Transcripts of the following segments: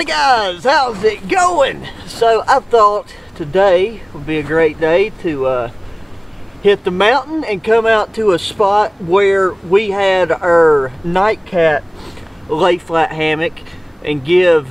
Howdy guys, how's it going? So I thought today would be a great day to uh, hit the mountain and come out to a spot where we had our nightcat lay flat hammock and give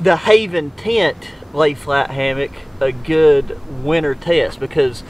the Haven tent lay flat hammock a good winter test because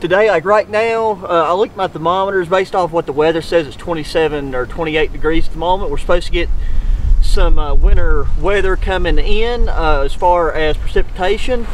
today like right now uh, I looked at my thermometers. Based off what the weather says it's 27 or 28 degrees at the moment. We're supposed to get some uh, winter weather coming in uh, as far as precipitation.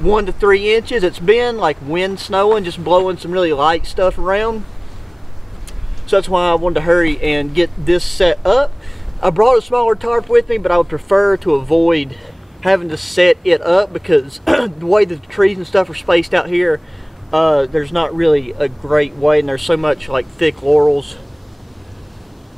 One to three inches. It's been like wind snowing just blowing some really light stuff around. So that's why I wanted to hurry and get this set up. I brought a smaller tarp with me but I would prefer to avoid having to set it up because the way the trees and stuff are spaced out here uh, there's not really a great way and there's so much like thick laurels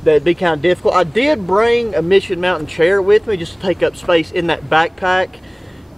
that'd be kind of difficult. I did bring a Mission Mountain chair with me just to take up space in that backpack.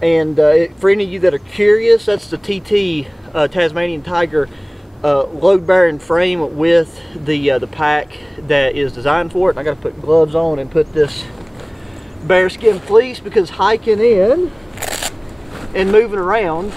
And uh, for any of you that are curious, that's the TT uh, Tasmanian Tiger uh, load-bearing frame with the uh, the pack that is designed for it. And I got to put gloves on and put this BaerSkin fleece because hiking in and moving around,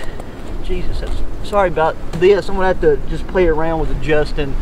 Jesus, sorry about this. I'm gonna have to just play around with adjusting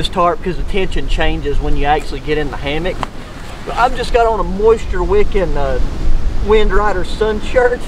this tarp because the tension changes when you actually get in the hammock. But I've just got on a moisture wick wicking uh, Windrider sun shirt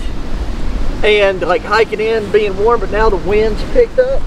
and like hiking in being warm but now the wind's picked up.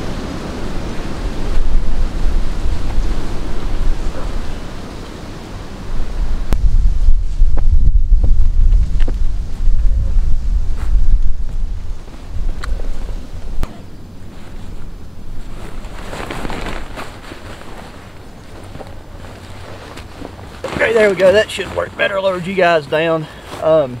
There we go. That should work better. Lowered you guys down. Um,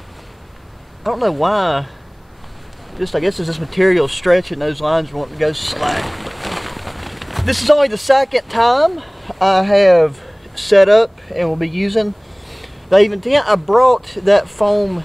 I don't know why. Just, I guess, is this material stretching those lines wanting to go slack. This is only the second time I have set up and will be using the Haven tent. I brought that foam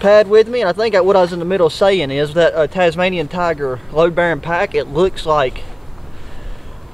pad with me, and I think what I was in the middle of saying is that a Tasmanian Tiger load-bearing pack, it looks like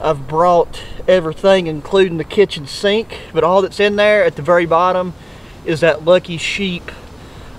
I've brought everything including the kitchen sink but all that's in there at the very bottom is that Lucky Sheep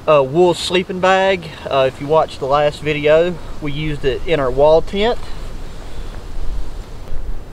uh, wool sleeping bag. Uh, if you watched the last video we used it in our wall tent.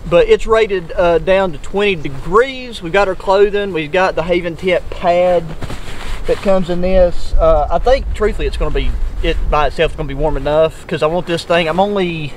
But it's rated uh, down to 20 degrees. We've got our clothing we've got the Haven tent pad that comes in this. Uh, I think truthfully it's going to be it by itself is going to be warm enough because I want this thing. I'm only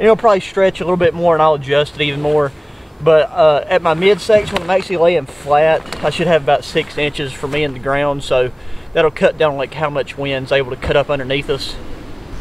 it'll probably stretch a little bit more and I'll adjust it even more. But uh, at my midsection, when I'm actually laying flat, I should have about six inches from me in the ground. So that'll cut down like how much wind's able to cut up underneath us.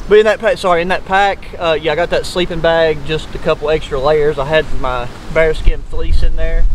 But in that pack, sorry, in that pack, uh, yeah, I got that sleeping bag, just a couple extra layers. I had my BaerSkin fleece in there.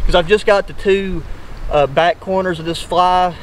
Because I've just got the two uh, back corners of this fly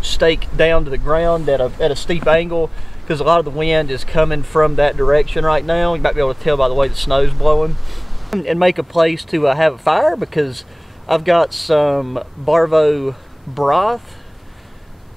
staked down to the ground at a, at a steep angle because a lot of the wind is coming from that direction right now. You might be able to tell by the way the snow's blowing. And make a place to uh, have a fire because I've got some Barvo broth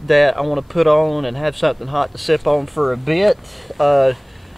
that I want to put on and have something hot to sip on for a bit. Uh,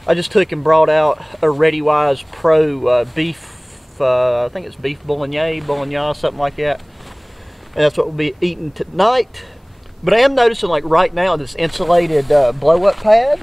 I just took and brought out a ReadyWise Pro uh, beef, uh, I think it's beef bolognese, bolognese, something like that. And that's what we'll be eating tonight. But I am noticing like right now this insulated uh, blow up pad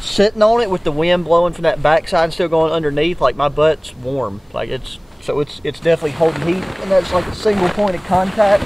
sitting on it with the wind blowing from that backside and still going underneath like my butt's warm. Like it's so it's it's definitely holding heat and that's like a single point of contact.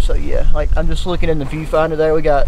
So yeah like I'm just looking in the viewfinder there. We got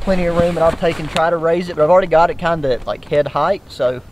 plenty of room and I'll take and try to raise it but I've already got it kind of like head height so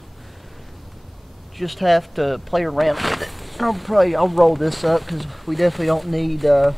just have to play around with it I'll probably I'll roll this up because we definitely don't need uh,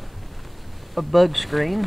a bug screen.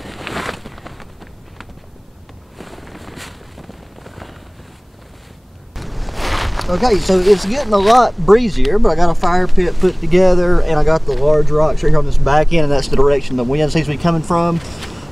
Okay, so it's getting a lot breezier, but I got a fire pit put together and I got the large rocks right here on this back end and that's the direction the wind seems to be coming from.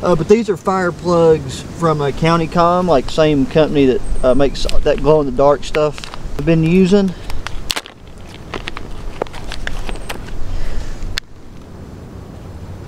Uh, but these are fire plugs from a Countycomm, like same company that uh, makes that glow in the dark stuff I've been using.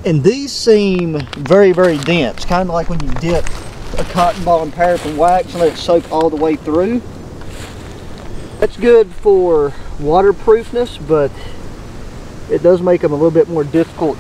And these seem very, very dense, kind of like when you dip a cotton ball in paraffin wax and let it soak all the way through. That's good for waterproofness, but it does make them a little bit more difficult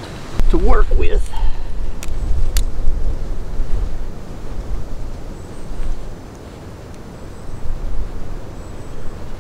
to work with.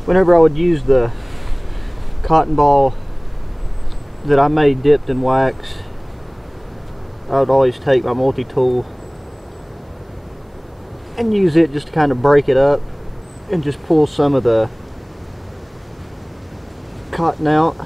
Whenever I would use the cotton ball that I made dipped in wax, I would always take my multi-tool and use it just to kind of break it up and just pull some of the cotton out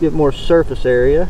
get more surface area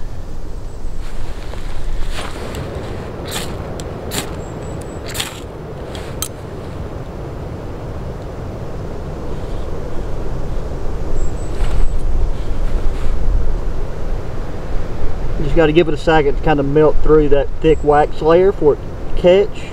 just got to give it a second to kind of melt through that thick wax layer for it to catch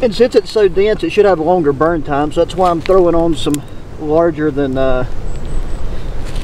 And since it's so dense, it should have a longer burn time. So that's why I'm throwing on some larger than uh,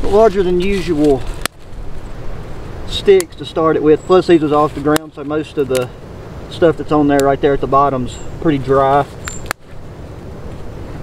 larger than usual sticks to start it with. Plus these was off the ground, so most of the stuff that's on there right there at the bottom's pretty dry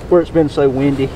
where it's been so windy.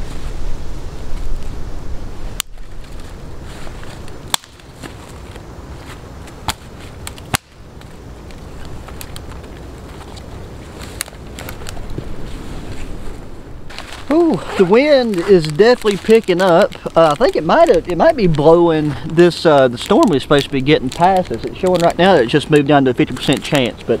The wind is definitely picking up. Uh, I think it might have, it might be blowing this, uh, the storm we're supposed to be getting past us. It's showing right now that it's just moved down to a 50% chance, but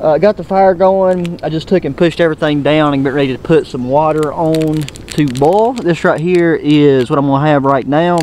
uh, got the fire going. I just took and pushed everything down and get ready to put some water on to boil. This right here is what I'm gonna have right now.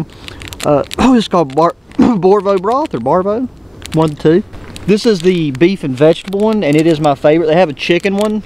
Uh, oh, it's called Bar Borvo broth or Barvo, one two. This is the beef and vegetable one, and it is my favorite. They have a chicken one,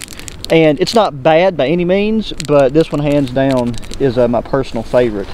and it's not bad by any means but this one hands down is uh, my personal favorite.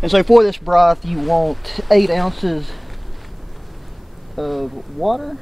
And so for this broth you want eight ounces of water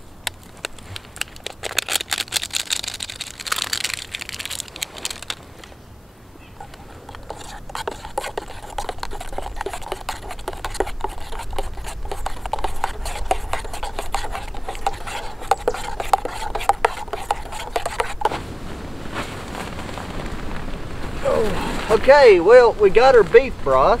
Okay, well, we got our beef broth,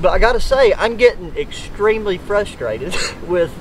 but I gotta say, I'm getting extremely frustrated with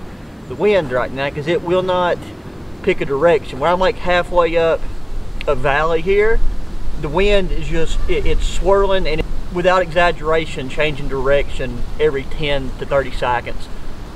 the wind right now because it will not pick a direction. When I'm like halfway up a valley here, the wind is just, it, it's swirling and it, without exaggeration, changing direction every 10 to 30 seconds.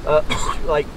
Uh, like,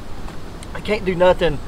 I can't do nothing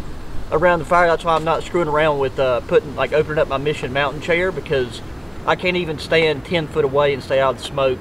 around the fire. That's why I'm not screwing around with uh, putting, like opening up my Mission Mountain chair because I can't even stand 10 foot away and stay out of the smoke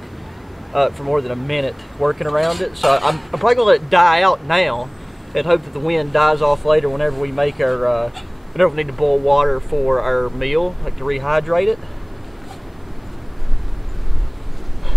uh, for more than a minute working around it. So I'm, I'm probably gonna let it die out now and hope that the wind dies off later whenever we make our, uh, whenever we need to boil water for our meal, like to rehydrate it.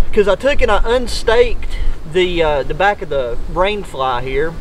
Because I took and I unstaked the uh, the back of the rain fly here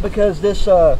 because this uh,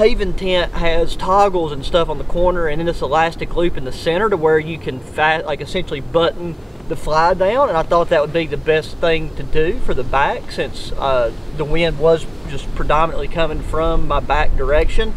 Haven tent has toggles and stuff on the corner and then this elastic loop in the center to where you can fat, like essentially button the fly down and I thought that would be the best thing to do for the back since uh, the wind was just predominantly coming from my back direction.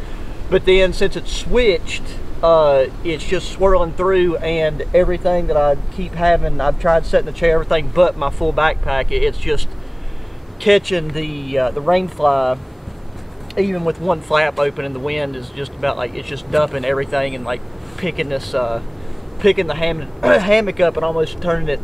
But then since it's switched uh, it's just swirling through and everything that I keep having I've tried setting the chair everything but my full backpack it's just catching the uh, the rain fly even with one flap open and the wind is just about like it's just dumping everything and like picking this uh, picking the ham hammock up and almost turning it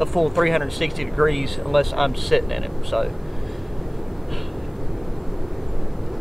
a full 360 degrees unless I'm sitting in it. So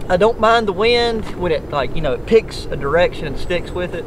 I don't mind the wind when it like you know it picks a direction and sticks with it.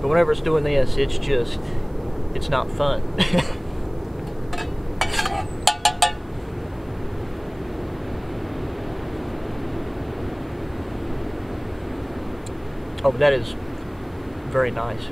But whenever it's doing this it's just it's not fun Oh, that is very nice.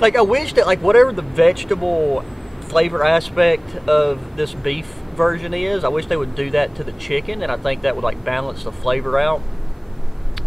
Like, I wish that, like, whatever the vegetable flavor aspect of this beef version is, I wish they would do that to the chicken, and I think that would, like, balance the flavor out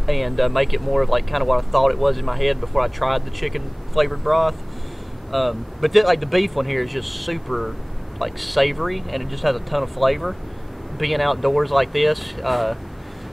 and uh, make it more of, like, kind of what I thought it was in my head before I tried the chicken flavored broth. Um, but, th like, the beef one here is just super, like, savory, and it just has a ton of flavor. Being outdoors like this, uh,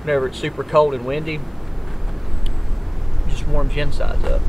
whenever it's super cold and windy, just warms your insides up.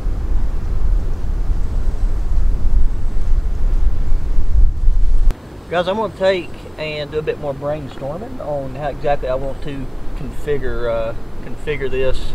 Guys, I'm going to take and do a bit more brainstorming on how exactly I want to configure uh, configure this.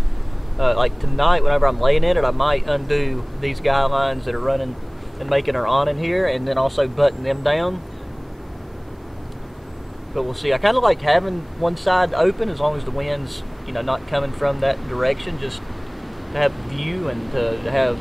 Uh, like tonight, whenever I'm laying in it, I might undo these guy lines that are running and making our awning here, and then also button them down but we'll see. I kind of like having one side open as long as the wind's, you know, not coming from that direction, just to have view and to, have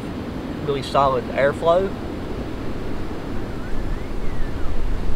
really solid airflow.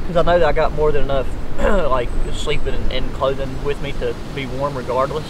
Because I know that I got more than enough, like, sleeping and, clothing with me to be warm regardless.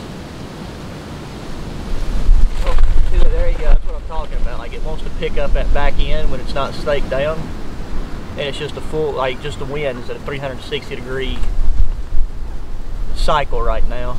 Oh, there you go. That's what I'm talking about. Like, it wants to pick up that back end when it's not staked down and it's just a full like just the wind is at a 360 degree cycle right now.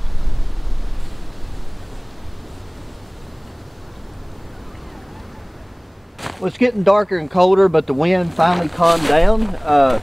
Well, it's getting darker and colder but the wind finally calmed down. Uh,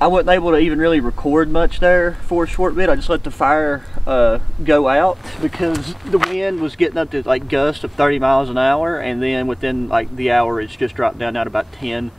I wasn't able to even really record much there for a short bit. I just let the fire uh, go out because the wind was getting up to like gusts of 30 miles an hour and then within like the hour it's just dropped down to about 10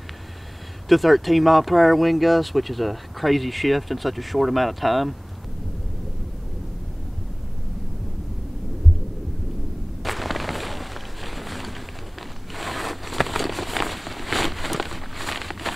to 13 mile per hour wind gusts, which is a crazy shift in such a short amount of time.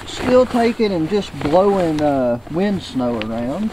Still taking and just blowing uh, wind snow around.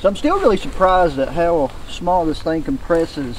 So I'm still really surprised at how small this thing compresses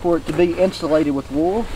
for it to be insulated with wool.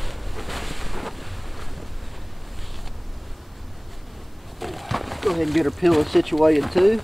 Go ahead and get our pillow situated too.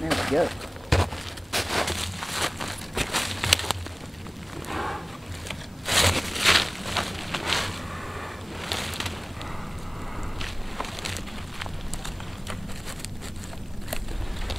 There we go.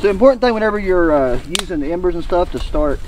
The important thing whenever you're uh, using the embers and stuff to start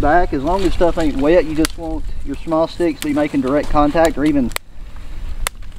back, as long as stuff ain't wet, you just want your small sticks to be making direct contact or even,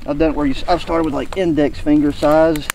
I've done it where you, I've started with like index finger size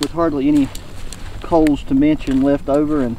with hardly any coals to mention left over and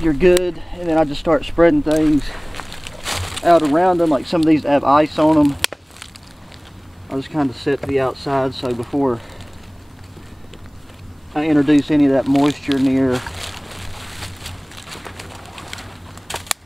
you're good. And then I just start spreading things out around them, like some of these have ice on them. I'll just kind of set the outside so before I introduce any of that moisture near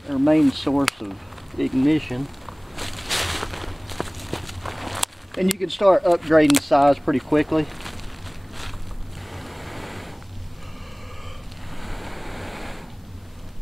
our main source of ignition. And you can start upgrading size pretty quickly.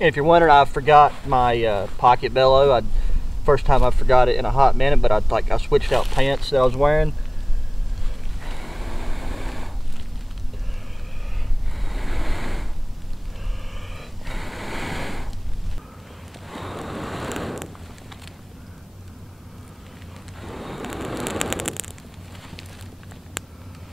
And if you're wondering, I forgot my uh, pocket bellow. I first time I forgot it in a hot minute, but I like I switched out pants that I was wearing.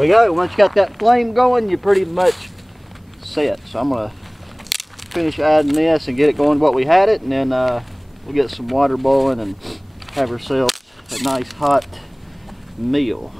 We go. Once you got that flame going, you're pretty much set. So I'm gonna finish adding this and get it going what we had it, and then uh, we'll get some water boiling and have ourselves a nice hot meal.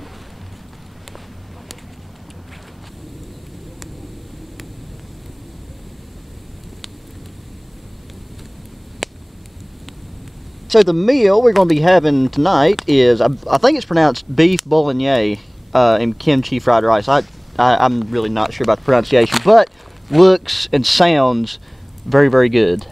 So the meal we're going to be having tonight is, I, I think it's pronounced beef bolognese uh, and kimchi fried rice. I, I, am really not sure about the pronunciation, but looks and sounds very, very good.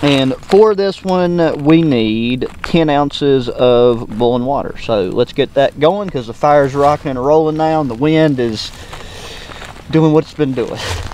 And for this one, we need 10 ounces of boiling water. So let's get that going because the fire's rocking and rolling now and the wind is doing what it's been doing.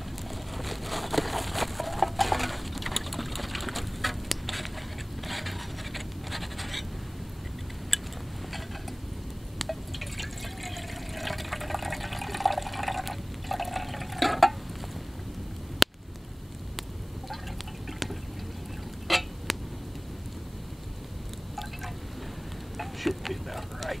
Should be about right.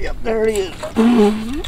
Yep, there it is. Mm-hmm.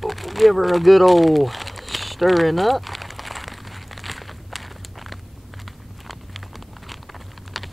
We'll her a good old stirring up.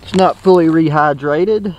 It's not fully rehydrated,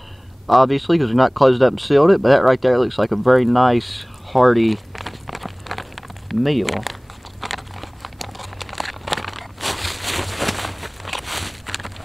obviously, because we're not closed up and sealed it, but that right there looks like a very nice, hearty meal.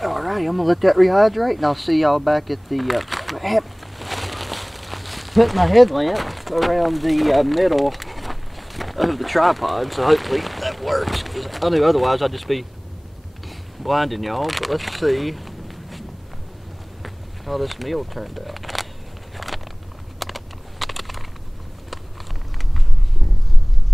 Alrighty, I'm gonna let that rehydrate and I'll see y'all back at the uh, put my headlamp around the uh, middle of the tripod, so hopefully that works. I knew otherwise I'd just be blinding y'all, but let's see how this meal turned out.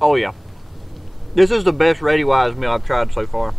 Oh yeah. This is the best ReadyWise meal I've tried so far.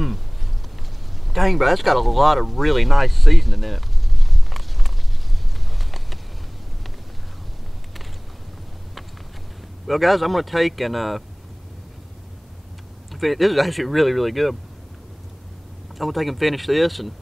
Mmm. Dang, bro, that's got a lot of really nice seasoning in it. Well, guys, I'm going to take and, uh, this is actually really, really good. I'm going to take and finish this and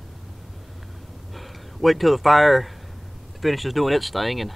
wait until the fire finishes doing its thing and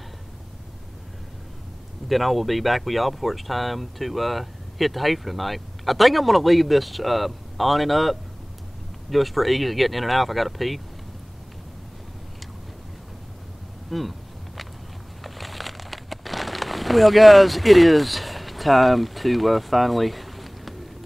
then I will be back with y'all before it's time to uh, hit the hay for tonight. I think I'm going to leave this uh, on and up just for ease of getting in and out if I got to pee. Hmm. Well guys, it is time to uh, finally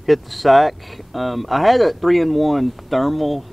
hit the sack. Um, I had a 3-in-1 thermal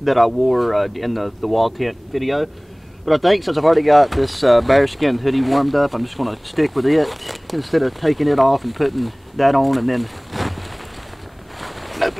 that I wore uh, in the, the wall tent video. But I think since I've already got this uh, BaerSkin hoodie warmed up, I'm just going to stick with it instead of taking it off and putting that on and then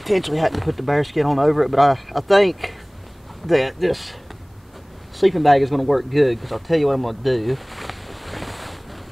potentially having to put the BaerSkin on over it. But I, I think that this sleeping bag is going to work good because I'll tell you what I'm going to do.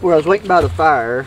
Where I was waiting by the fire,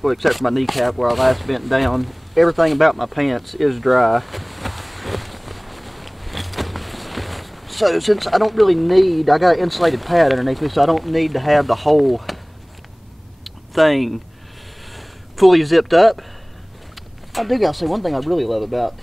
well, except for my kneecap where I last bent down, everything about my pants is dry. So since I don't really need, I got an insulated pad underneath me, so I don't need to have the whole thing fully zipped up. I do gotta say one thing I really love about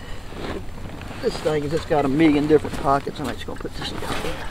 this thing is it's got a million different pockets. I'm just gonna put this down there.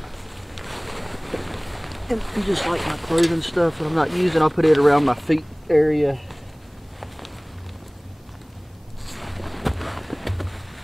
And, just like my clothing stuff that I'm not using, I'll put it around my feet area.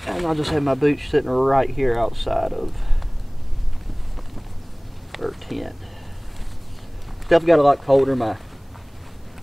And I'll just have my boots sitting right here outside of or tent. Definitely got a lot colder. My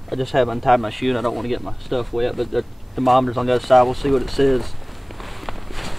I just have untied my shoe and I don't want to get my stuff wet, but thermometer's on the other side. We'll see what it says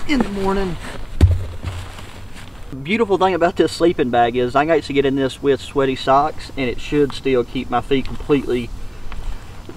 in the morning. Beautiful thing about this sleeping bag is I can actually get in this with sweaty socks and it should still keep my feet completely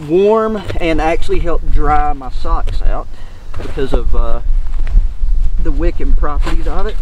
warm and actually help dry my socks out because of uh, the wicking properties of it.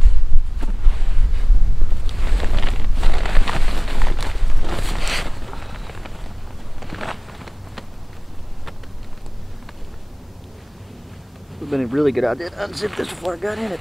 Would have been a really good idea to unzip this before I got in it.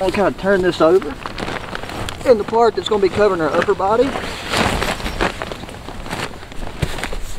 I'll kind of turn this over. And the part that's going to be covering our upper body,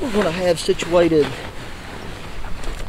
we're going to have situated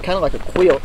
kind of like a quilt.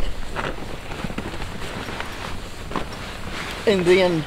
And then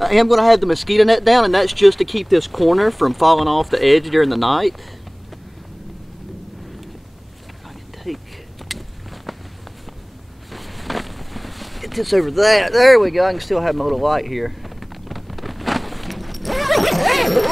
I am going to have the mosquito net down and that's just to keep this corner from falling off the edge during the night. This over that. There we go. I can still have my little light here.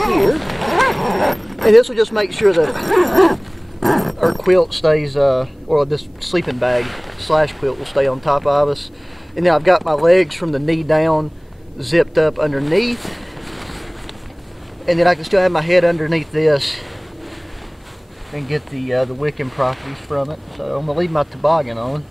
Here. And this will just make sure that our quilt stays, uh, or this sleeping bag slash quilt will stay on top of us. And then I've got my legs from the knee down zipped up underneath. And then I can still have my head underneath this and get the uh, the wicking properties from it. So I'm gonna leave my toboggan on.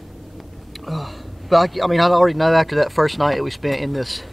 Oh. But I, I mean, I already know after that first night that we spent in this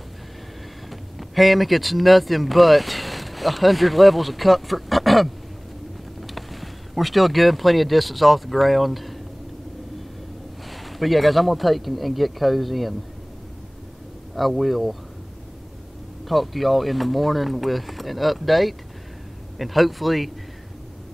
hammock, it's nothing but a hundred levels of comfort. We're still good, plenty of distance off the ground. But yeah, guys, I'm gonna take and, and get cozy, and I will talk to y'all in the morning with an update, and hopefully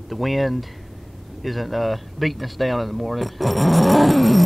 the wind isn't uh, beating us down in the morning.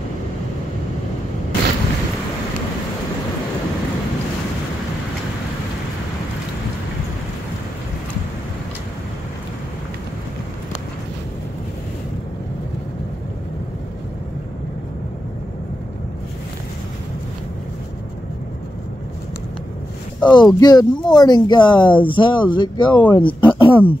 Oh, good morning, guys. How's it going?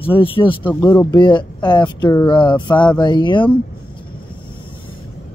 so it's just a little bit after uh, 5 a.m.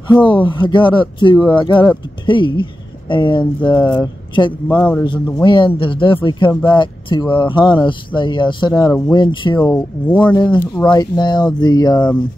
Oh, I got up to uh, I got up to pee and uh, checked the thermometers, and the wind has definitely come back to uh, haunt us. They uh, sent out a wind chill warning right now. The um,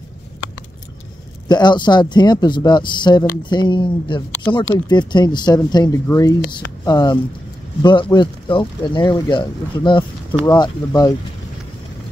the outside temp is about 17 to somewhere between 15 to 17 degrees. Um, but with, oh, and there we go. It's enough to rock the boat.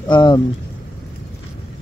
Um,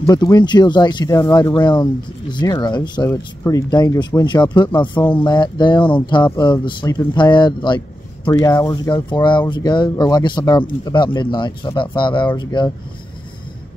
but the wind chill is actually down right around zero, so it's pretty dangerous wind chill. I put my foam mat down on top of the sleeping pad like three hours ago, four hours ago, or I guess about about midnight, so about five hours ago.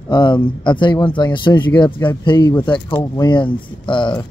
Um, I'll tell you one thing, as soon as you get up to go pee with that cold wind, uh,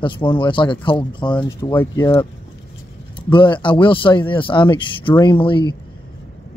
that's one way, it's like a cold plunge to wake you up. But I will say this, I'm extremely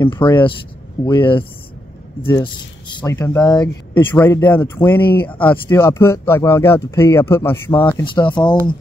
impressed with this sleeping bag. It's rated down to 20. I still, I put, like when I got to pee, I put my smock and stuff on.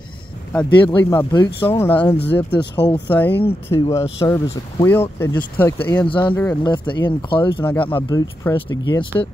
I did leave my boots on and I unzipped this whole thing to uh, serve as a quilt and just tucked the ends under and left the end closed and I got my boots pressed against it.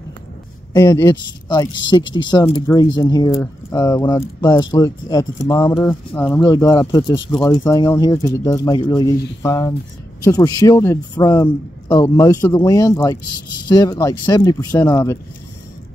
And it's like 60 some degrees in here uh, when I last looked at the thermometer. I'm really glad I put this glow thing on here because it does make it really easy to find. Since we're shielded from uh, most of the wind, like like 70% of it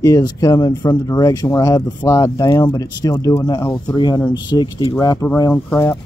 is coming from the direction where I have the fly down, but it's still doing that whole 360 wraparound crap.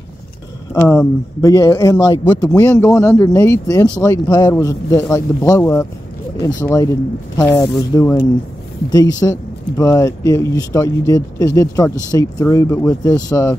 Um, but yeah, and like with the wind going underneath, the insulating pad was that like the blow up insulated pad was doing decent, but it, you start you did it did start to seep through. But with this uh,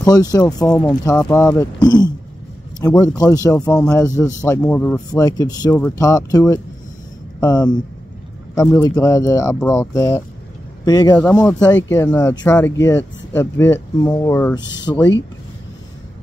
closed cell foam on top of it, and where the closed cell foam has this like more of a reflective silver top to it, um, I'm really glad that I brought that. But yeah, guys, I'm going to take and uh, try to get a bit more sleep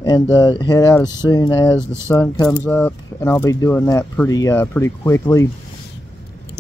and uh, head out as soon as the sun comes up. And I'll be doing that pretty uh, pretty quickly,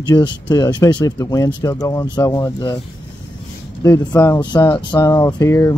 just to, especially if the wind's still going. So I wanted to do the final sign, sign off here.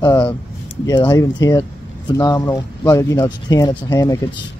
Uh, yeah, the Haven tent, phenomenal. Well, you know, it's a tent, it's a hammock, it's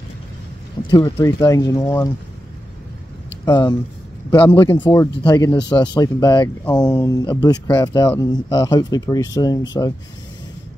two or three things in one. Um, but I'm looking forward to taking this uh, sleeping bag on a bushcraft out and uh, hopefully pretty soon. So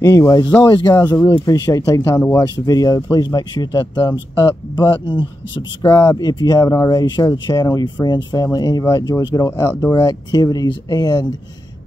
anyways, as always guys, I really appreciate taking time to watch the video. Please make sure you hit that thumbs up button. Subscribe if you haven't already. Share the channel with your friends, family, anybody enjoys good old outdoor activities and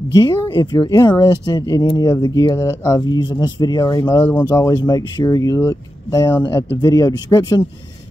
gear. If you're interested in any of the gear that I've used in this video or any of my other ones, always make sure you look down at the video description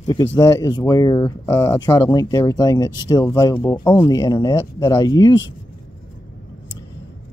because that is where uh, I try to link to everything that's still available on the internet that I use.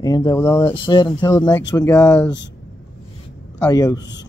And uh, with all that said, until the next one, guys, adios.